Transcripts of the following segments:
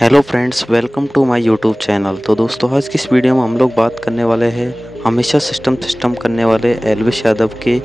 Hello friends welcome to my YouTube channel तो दोस्तों आज की इस वीडियो में हम लोग बात करने वाले हैं हमेशा सिस्टम सिस्टम करने वाले एलविश यादव के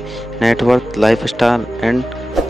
net worth lifestyle and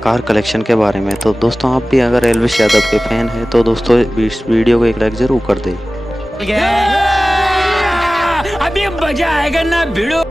car collection के बारे में। तो दोस्तों आप भी अगर एलविश यादव के फ़ैन हैं तो दोस्तों इस वीडियो को एक लाइक ज़रूर कर दें। अभी मज़ा आएगा ना भिड़ो।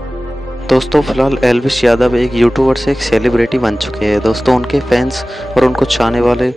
दोस्तों फ़िलहाल एलविश यादव एक यूट्यूबर से एक सेलिब्रिटी बन चुके हैं। दोस्तों उनके फैंस और उनको चाहने वाले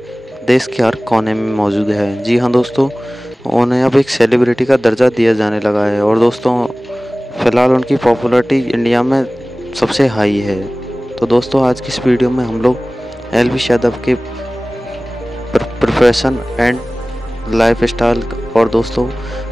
देश के हर कोने में मौजूद है। जी हाँ दोस्तों, उन्हें अब एक सेलिब्रिटी का दर्जा दिया जाने लगा है और दोस्तों, फ़िलहाल उनकी पॉपुलरिटी इंडिया में सबसे हाई है। तो दोस्तों, आज की इस वीडियो में हम लोग एलविश यादव के प्रोफेशन एंड लाइफ स्टाइल और दोस्तों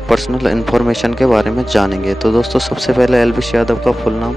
पर्सनल इन्फॉर्मेशन के बारे में जानेंगे। तो दोस्तों, सबसे पहले एलविश यादव का फुल नाम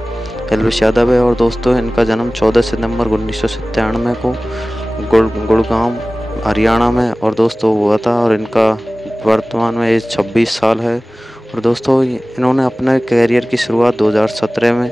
एलविश यादव है और दोस्तों, इनका जन्म 14 सितंबर उन्नीस सौ सत्तानवे को गुड़, गुड़गांव हरियाणा में। और दोस्तों, हुआ था और इनका वर्तमान में एज 26 साल है। और दोस्तों, इन्होंने अपने कैरियर की शुरुआत 2017 में।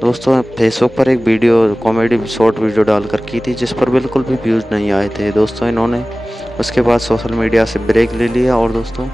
दोस्तों फेसबुक पर एक वीडियो कॉमेडी शॉर्ट वीडियो डालकर की थी, जिस पर बिल्कुल भी व्यूज़ नहीं आए थे। दोस्तों, इन्होंने उसके बाद सोशल मीडिया से ब्रेक ले लिया। और दोस्तों,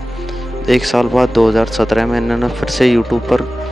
एक साल बाद 2017 में इन्होंने फिर से यूट्यूब पर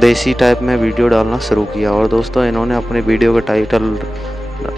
देसी टाइप में वीडियो डालना शुरू किया। और दोस्तों, इन्होंने अपने वीडियो का टाइटल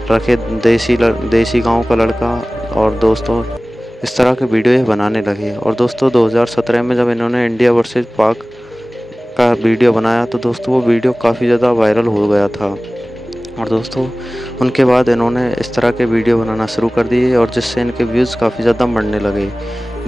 रखे देसी लड़, देसी गाँव का लड़का और दोस्तों इस तरह के वीडियो ये बनाने लगे और दोस्तों 2017 में जब इन्होंने इंडिया वर्सेस पाक का वीडियो बनाया तो दोस्तों वो वीडियो काफ़ी ज़्यादा वायरल हो गया था। और दोस्तों उनके बाद इन्होंने इस तरह के वीडियो बनाना शुरू कर दिए और जिससे इनके व्यूज़ काफ़ी ज़्यादा बढ़ने लगे।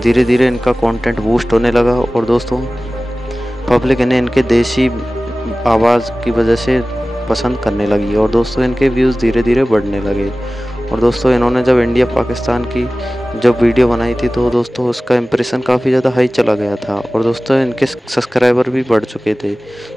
धीरे धीरे इनका कंटेंट बूस्ट होने लगा और दोस्तों पब्लिक इन्हें इनके देसी आवाज़ की वजह से पसंद करने लगी और दोस्तों इनके व्यूज़ धीरे धीरे बढ़ने लगे। और दोस्तों इन्होंने जब इंडिया पाकिस्तान की जब वीडियो बनाई थी तो दोस्तों उसका इम्प्रेशन काफ़ी ज़्यादा हाई चला गया था और दोस्तों इनके सब्सक्राइबर भी बढ़ चुके थे।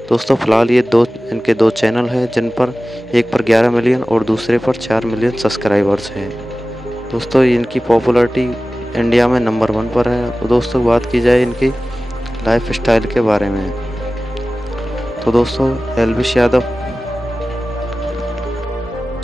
दोस्तों फ़िलहाल ये दो, इनके दो चैनल हैं जिन पर एक पर 11 मिलियन और दूसरे पर 4 मिलियन सब्सक्राइबर्स हैं। दोस्तों इनकी पॉपुलरिटी इंडिया में नंबर वन पर है। तो दोस्तों बात की जाए इनकी लाइफ स्टाइल के बारे में। तो दोस्तों एलविश यादव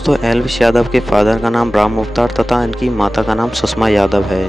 दोस्तों एलविश यादव के फादर का नाम राम अवतार तथा इनकी माता का नाम सुषमा यादव है।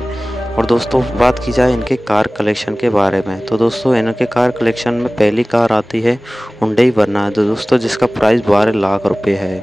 और दोस्तों, बात की जाए इनके कार कलेक्शन के बारे में तो दोस्तों, इनके कार कलेक्शन में पहली कार आती है हुंडई वरना। तो दोस्तों, जिसका प्राइस बारह लाख रुपए है।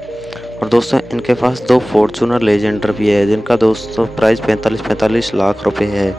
और दोस्तों, इनके पास दो फॉर्चूनर लेजेंडर भी है, जिनका दोस्तों प्राइस पैंतालीस पैंतालीस लाख रुपये है।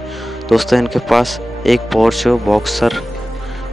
दोस्तों, इनके पास एक पोर्श बॉक्सर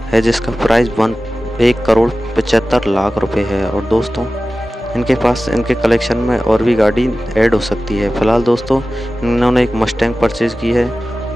है, जिसका प्राइस वन एक करोड़ पचहत्तर लाख रुपए है। और दोस्तों इनके पास, इनके कलेक्शन में और भी गाड़ी ऐड हो सकती है। फ़िलहाल दोस्तों, इन्होंने एक मस्टैंग परचेज़ की है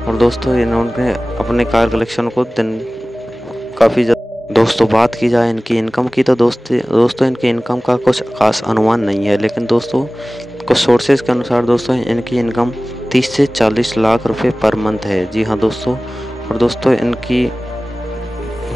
और दोस्तों, इन्होंने अपने कार कलेक्शन को दिन काफ़ी दोस्तों, बात की जाए इनकी इनकम की तो दोस्त, दोस्तों, इनकी इनकम का कुछ खास अनुमान नहीं है। लेकिन दोस्तों, कुछ सोर्सेज के अनुसार दोस्तों, इनकी इनकम 30 से 40 लाख रुपए पर मंथ है। जी हाँ दोस्तों, और दोस्तों, इनकी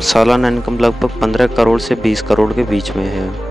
सालाना इनकम लगभग 15 करोड़ से 20 करोड़ के बीच में है।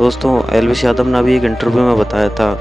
दोस्तों एलविश यादव ने अभी एक इंटरव्यू में बताया था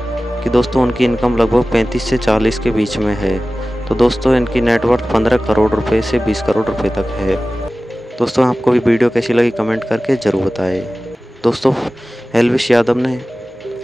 कि दोस्तों, उनकी इनकम लगभग 35 से 40 के बीच में है। तो दोस्तों, इनकी नेटवर्थ 15 करोड़ रुपए से 20 करोड़ रुपए तक है। दोस्तों, आपको भी वीडियो कैसी लगी कमेंट करके ज़रूर बताएँ। दोस्तों एलविश यादव ने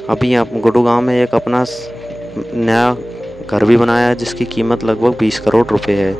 अभी आप गुड़गांव में एक अपना नया घर भी बनाया है, जिसकी कीमत लगभग 20 करोड़ रुपए है।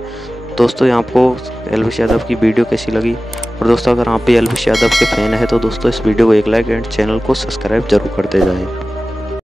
दोस्तों, यहाँ आपको एलविश यादव की वीडियो कैसी लगी? और दोस्तों, अगर आप भी एलविश यादव के फ़ैन है तो दोस्तों, इस वीडियो को एक लाइक एंड चैनल को सब्सक्राइब ज़रूर करते जाएँ।